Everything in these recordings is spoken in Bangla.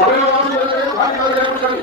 అభినందనలు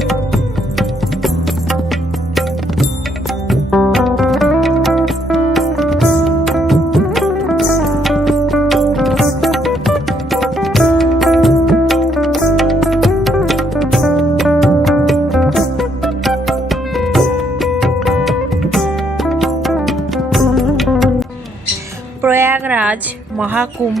প্রয়াগরাজ মহাকুম্ভ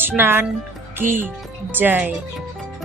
স্নান কি জয়।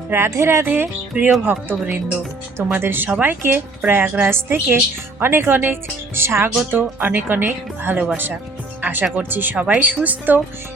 রাধে রাধে, প্রিয় ভক্তবৃন্দ, তোমাদের সবাইকে প্রয়াগরাজ থেকে অনেক অনেক স্বাগত, অনেক অনেক ভালোবাসা। আশা করছি সবাই সুস্থ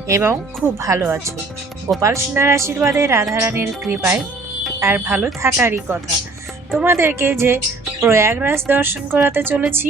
এবং খুব ভালো আছো। গোপাল সোনার আশীর্বাদে রাধারানীর কৃপায় আর ভালো থাকারই কথা। তোমাদেরকে যে প্রয়াগরাজ দর্শন করাতে চলেছি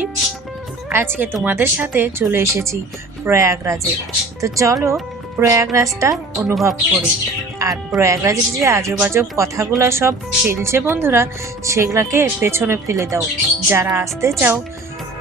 আজকে তোমাদের সাথে চলে এসেছি প্রয়াগরাজে। তো চলো প্রয়াগরাজটা অনুভব করি। আর প্রয়াগরাজের যে আজব আজব কথাগুলো সব ফেলছে বন্ধুরা, সেগুলোকে পেছনে ফেলে দাও। যারা আসতে চাও,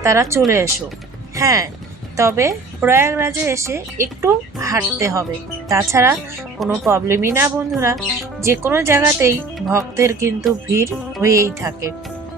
তারা চলে এসো। হ্যাঁ তবে প্রয়াগরাজে এসে একটু হাঁটতে হবে। তাছাড়া কোনো প্রবলেমই না বন্ধুরা। যে কোনো জায়গাতেই ভক্তের কিন্তু ভিড় হয়েই থাকে।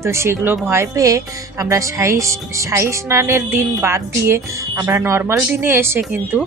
তো সেগুলো ভয় পেয়ে আমরা শাহী শাহী স্নানের দিন বাদ দিয়ে আমরা নর্মাল দিনে এসে কিন্তু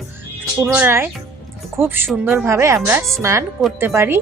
পুনরায় খুব সুন্দরভাবে আমরা স্নান করতে পারি।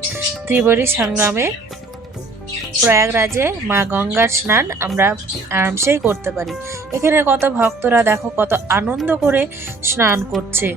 ত্রিবেণী সঙ্গমে প্রয়াগরাজে মা গঙ্গার স্নান আমরা আরামসেই করতে পারি। এখানে কত ভক্তরা দেখো কত আনন্দ করে স্নান করছে।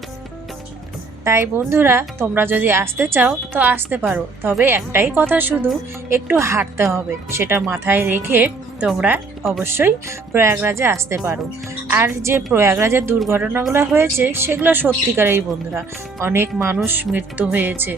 তাই বন্ধুরা, তোমরা যদি আসতে চাও তো আসতে পারো। তবে একটাই কথা শুধু, একটু হাঁটতে হবে। সেটা মাথায় রেখে তোমরা অবশ্যই প্রয়াগরাজে আসতে পারো। আর যে প্রয়াগরাজের দুর্ঘটনাগুলো হয়েছে, সেগুলো সত্যিকারেই বন্ধুরা, অনেক মানুষ মৃত্যু হয়েছে।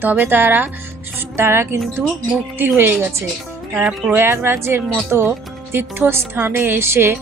তবে তারা তারা কিন্তু মুক্তি হয়ে গেছে। তারা প্রয়াগরাজের মতো তীর্থস্থানে এসে,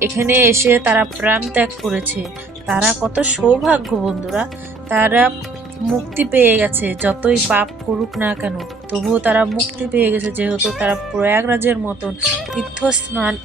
এখানে এসে তারা প্রাণ ত্যাগ করেছে। তারা কত সৌভাগ্য বন্ধুরা। তারা মুক্তি পেয়ে গেছে, যতই পাপ করুক না কেন। তবুও তারা মুক্তি পেয়ে গেছে, যেহেতু তারা প্রয়াগরাজের মতন তীর্থস্থান,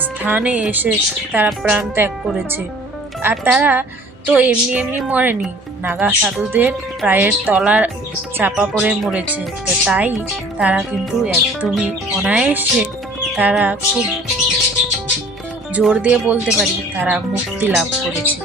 স্থানে এসে তারা প্রাণ ত্যাগ করেছে। আর তারা তো এমনি এমনি মরেনি। নাগা সাধুদের প্রায়ের তলার চাপা পড়ে মরেছে। তাই তারা কিন্তু একদমই অনায়াসে তারা খুব জোর দিয়ে বলতে পারি তারা মুক্তি লাভ করেছে।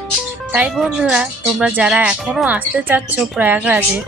তাই বন্ধুরা, তোমরা যারা এখনও আসতে চাচ্ছ প্রয়াগরাজে,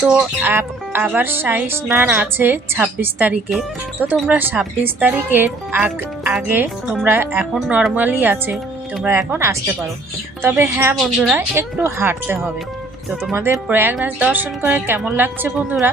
তো আব- আবার শাহী স্নান আছে ছাব্বিশ তারিখে, তো তোমরা ছাব্বিশ তারিখের আগ- আগে তোমরা এখন নর্মালি আছে, তোমরা এখন আসতে পারো। তবে হ্যাঁ বন্ধুরা, একটু হাঁটতে হবে। তো তোমাদের প্রয়াগরাজ দর্শন করে কেমন লাগছে বন্ধুরা?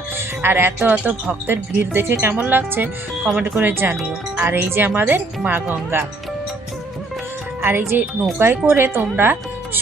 আর এত এত ভক্তের ভিড় দেখে কেমন লাগছে কমেন্ট করে জানিও। আর এই যে আমাদের মা গঙ্গা। আর এই যে নৌকায় করে তোমরা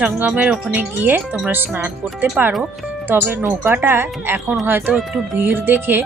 সঙ্গমের ওখানে গিয়ে তোমরা স্নান করতে পারো, তবে নৌকাটা এখন হয়তো একটু ভিড় দেখে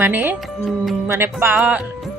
মানে মানে পাওয়া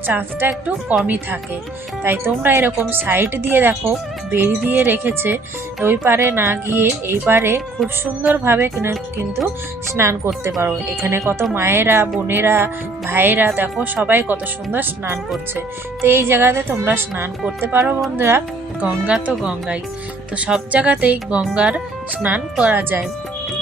চান্সটা একটু কমই থাকে। তাই তোমরা এরকম সাইড দিয়ে দেখো বেরি দিয়ে রেখেছে, ওই পারে না গিয়ে এই পারে খুব সুন্দরভাবে কিনা- কিন্তু স্নান করতে পারো। এখানে কত মায়েরা, বোনেরা, ভাইয়েরা, দেখো সবাই কত সুন্দর স্নান করছে। তো এই জায়গাতে তোমরা স্নান করতে পারো বন্ধুরা, গঙ্গা তো গঙ্গাই। তো সব জায়গাতেই গঙ্গার স্নান করা যায়।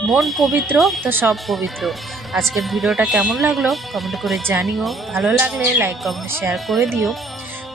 মন পবিত্র, তো সব পবিত্র। আজকের ভিডিওটা কেমন লাগল কমেন্ট করে জানিও। ভালো লাগলে লাইক, কমেন্ট, শেয়ার করে দিও।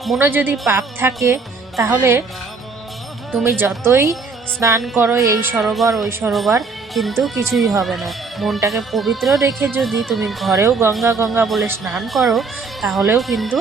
মনে যদি পাপ থাকে, তাহলে তুমি যতই স্নান করো এই সরোবর, ওই সরোবর, কিন্তু কিছুই হবে না। মনটাকে পবিত্র রেখে যদি তুমি ঘরেও গঙ্গা গঙ্গা বলে স্নান করো, তাহলেও কিন্তু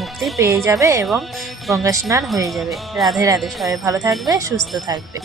মুক্তি পেয়ে যাবে এবং গঙ্গা স্নান হয়ে যাবে। রাধে রাধে, সবাই ভালো থাকবে, সুস্থ থাকবে।